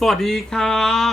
สวัสดีค่ะ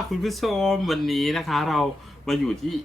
คุณผู้ชมวันนี้นะคะ เรามาอยู่ที่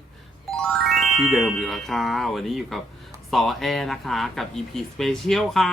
ที่เดิมอยู่แล้วค่ะ วันนี้อยู่กับซอแอนะคะ กับ EP Special ค่ะ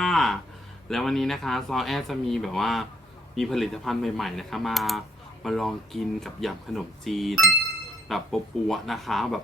แล้ววันนี้นะคะซอแอจะมีแบบว่ามีผลิตภัณฑ์ใหม่ ๆ นะคะ มามาลองกินกับยำขนมจีน แบบปัวๆนะคะ แบบ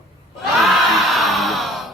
ขนมจีนจานใหญ่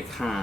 คค่ะ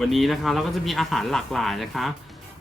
วันนี้นะคะเราก็จะมีอาหารหลากหลายนะคะ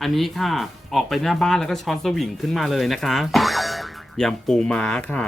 อันนี้ค่ะออกไปหน้าบ้านแล้วก็ช้อนสวิงขึ้นมาเลยนะคะยำปูม้าค่ะ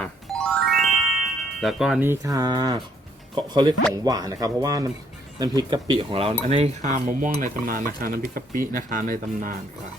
แล้วก็นี่ค่ะเขาเขาเรียกของหวานนะคะเพราะว่าน้ำน้ำพริกกะปิของเราอันนี้ค่ะมะม่วงในตำนานนะคะน้ำพริกกะปินะคะในตำนานค่ะ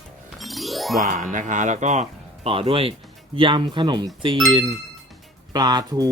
หวานนะคะ แล้วก็ต่อด้วยยำขนมจีน ปลาทู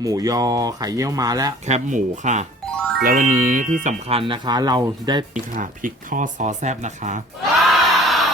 หมูยอไข่เยี่ยวม้าและแคบหมูค่ะ แล้ววันนี้ที่สำคัญนะคะ เราได้พริกค่ะพริกทอดซอสแซบนะคะ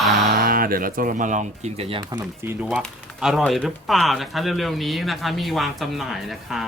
อ่าเดี๋ยวเราจะมาลองกินกับยำขนมจีนดูว่า อร่อยหรือเปล่านะคะ เร็วๆนี้นะคะ มีวางจำหน่ายนะคะ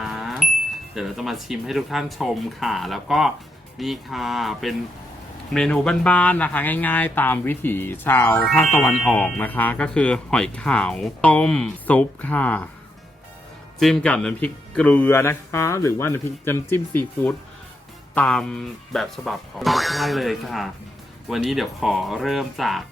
เดี๋ยวเราจะมาชิมให้ทุกท่านชมค่ะ แล้วก็นี่ค่ะเป็นเมนูบ้านๆนะคะ ง่าย ๆ ตามวิถีชาวภาคตะวันออกนะคะ ก็คือหอยขาวต้มซุปค่ะ จิ้มกับน้ำพริกเกลือนะคะ หรือว่าน้ำพริกน้ำจิ้มซีฟู้ด ตามแบบฉบับของใช่เลยค่ะ วันนี้เดี๋ยวขอเริ่มจาก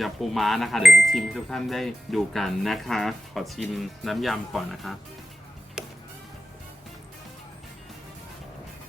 ยำปูม้านะคะ เดี๋ยวจะชิมให้ทุกท่านได้ดูกันนะคะ ขอชิมน้ำยำก่อนนะคะ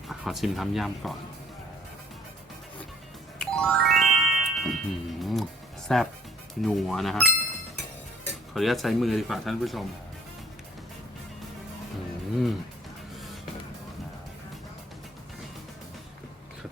อะขอชิมน้ำยำก่อนอื้อหือแซ่บนัวนะฮะขออนุญาตใช้มือดีกว่าท่านผู้ชม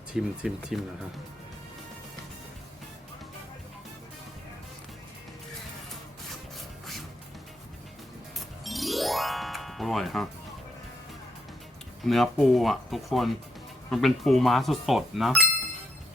ชิมชิมชิมนะครับอร่อยครับเนื้อปูอะ ทุกคนมันเป็นปูม้าสดๆนะ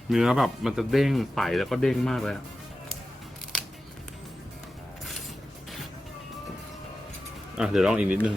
เนื้อแบบมันจะเด้งใสแล้วก็เด้งมากเลยอะอะ เดี๋ยวลองอีกนิดนึง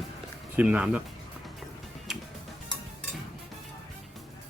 ชิมน้ำด้วย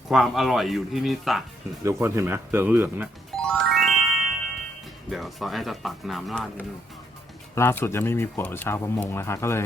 ความอร่อยอยู่ที่นี่จ้ะเดี๋ยวคนเห็นไหมเหลืองเหลืองๆนะเดี๋ยวซอแอจะตักน้ำราดนิดนึงล่าสุดยังไม่มีผัวชาวประมงนะคะ ก็เลย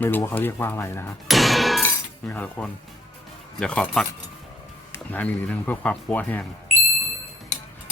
ไม่รู้ว่าเขาเรียกว่าอะไรนะฮะนี่ค่ะทุกคน เดี๋ยวขอตักน้ำอีกนิดนึงเพื่อความปัวแห้ง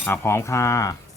อะพร้อมค่ะ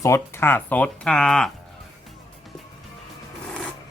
ซดค่ะซดค่ะ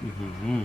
อื้อหือ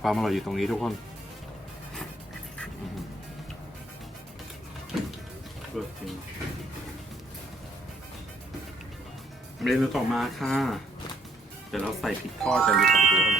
ความอร่อยอยู่ตรงนี้ทุกคนเปิดจริงเมนูต่อมาค่ะ เดี๋ยวเราใส่พริกทอดกันดีกว่าทุกคน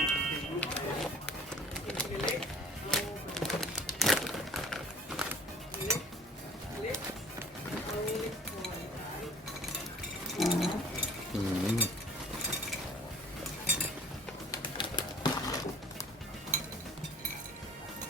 อืม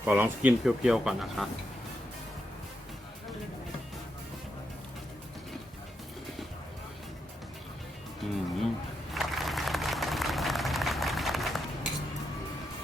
อลองกินเพียวๆก่อนนะคะอืม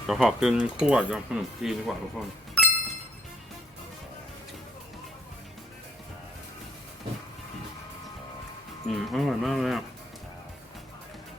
เดี๋ยวขอกินคู่กับขนมจีนดีกว่าทุกคนอืมอร่อยมากเลยอะ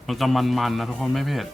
มันจะมันๆนะทุกคนไม่เผ็ด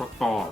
ประกอบ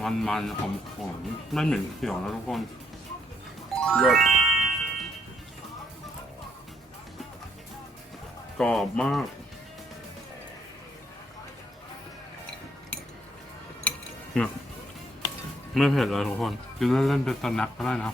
มันมันๆหอมหอมๆไม่เหม็นเขียวนะทุกคนรสกรอบมาก เนี่ยไม่เผ็ดเลยทุกคนกินเล่นๆเป็นตะนักก็ได้นะ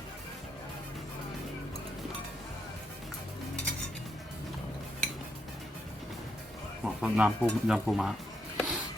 บอกน้ำปูยำปูม้า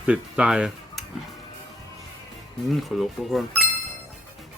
ติดใจอืมขอลุกทุกคน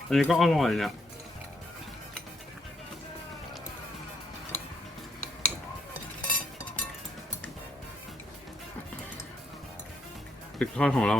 อันนี้ก็อร่อยเนี่ยพริกทอดของเรา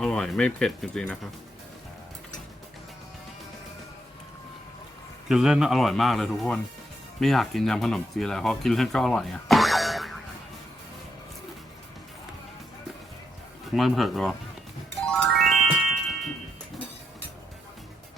อร่อยไม่เผ็ดจริงๆนะครับกินเล่นอร่อยมากเลยทุกคน ไม่อยากกินยำขนมจีนแล้วเพราะกินเล่นก็อร่อยไง ไม่เผ็ดหรอ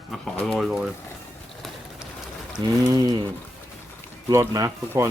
อะขอโรยโรยอืมรสไหมทุกคน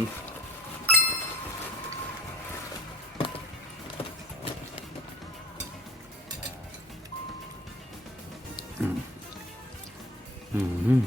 อืม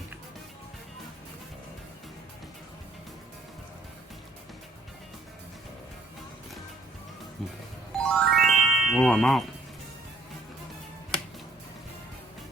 อ อร่อยมาก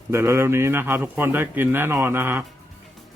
เดี๋ยวเร็วๆนี้นะคะ ทุกคนได้กินแน่นอนนะคะ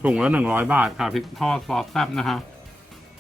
ถุงละหนึ่งร้อยบาทค่ะพริกทอดซอสแซ่บนะคะ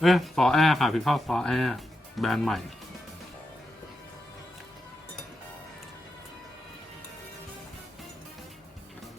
เอ๊ะซอสแอร์ค่ะพริกทอดซอสแอร์แบรนด์ใหม่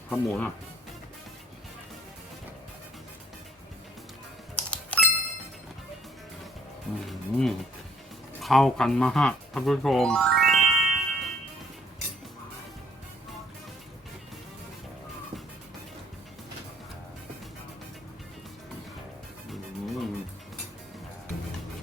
ข้าวหมูน่ะอืมเข้ากันมากท่านผู้ชม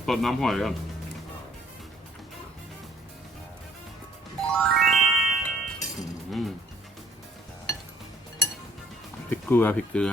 ตดน้ำหอยกันอืมพริกเกลือพริกเกลือ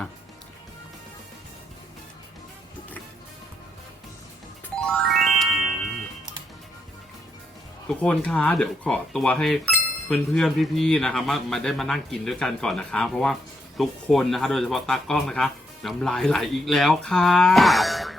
ทุกคนคะเดี๋ยวขอตัวให้เพื่อนๆพี่ๆนะครับมามาได้มานั่งกินด้วยกันก่อนนะคะ เพราะว่าทุกคนนะคะ โดยเฉพาะตากล้องนะคะ น้ำลายไหลอีกแล้วค่ะ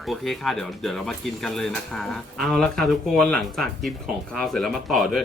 โอเคค่ะเดี๋ยวเดี๋ยวเรามากินกันเลยนะคะ เอาละค่ะทุกคนหลังจากกินของข้าวเสร็จแล้วมาต่อด้วย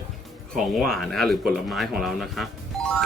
ของหวานนะคะหรือผลไม้ของเรานะคะ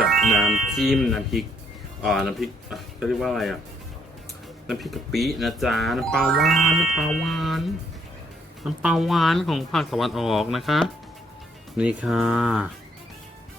กับน้ำจิ้มน้ำพริกอ่าน้ำพริกอะจะเรียกว่าอะไรอะน้ำพริกกะปินะจ๊ะน้ำปลาหวานน้ำปลาหวานน้ำปลาหวานของภาคตะวันออกนะคะ นี่ค่ะ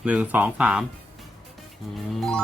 หนึ่งสองสามอืม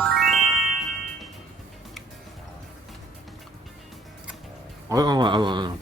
อร่อยอร่อยอร่อย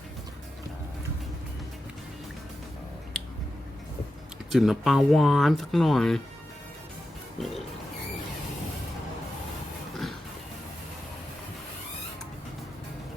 จิ้มน้ำปลาหวานสักหน่อย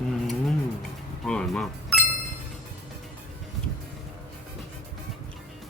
อืมอร่อยมาก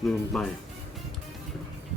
ลืมไป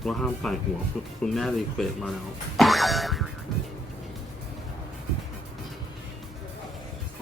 ว่าห้ามใส่หัวคุณคุณแม่รีเควสมาแล้ว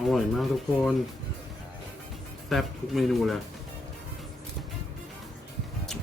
อร่อยมากทุกคนแซ่บทุกเมนูเลย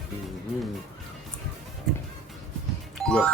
อืมเลิศ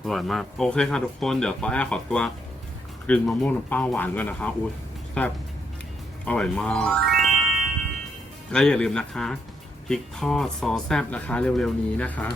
อร่อยมาก โอเคค่ะทุกคนเดี๋ยวตอนแรกขอตัวกินมะม่วงน้ำเปล่าหวานกันนะคะอุ้ยแซ่บอร่อยมาก และอย่าลืมนะคะ พริกทอดซอสแซ่บนะคะ เร็วๆนี้นะคะ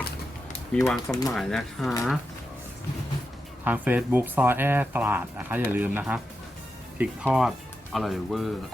มีวางจำหน่ายนะคะ ทาง Facebook ซอแอตลาดนะคะ อย่าลืมนะคะพริกทอดอร่อยเวอร์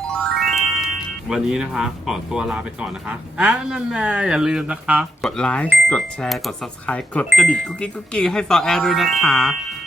วันนี้นะคะขอตัวลาไปก่อนนะคะอะนั่นแน่อย่าลืมนะคะ กดไลค์กดแชร์กด subscribe กดกระดิ่งกุ๊กกิ๊กกุ๊กกิ๊กให้ซอแอด้วยนะคะ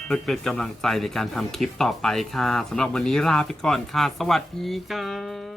เพื่อเป็นกำลังใจในการทำคลิปต่อไปค่ะสำหรับวันนี้ลาไปก่อนค่ะ สวัสดีค่ะ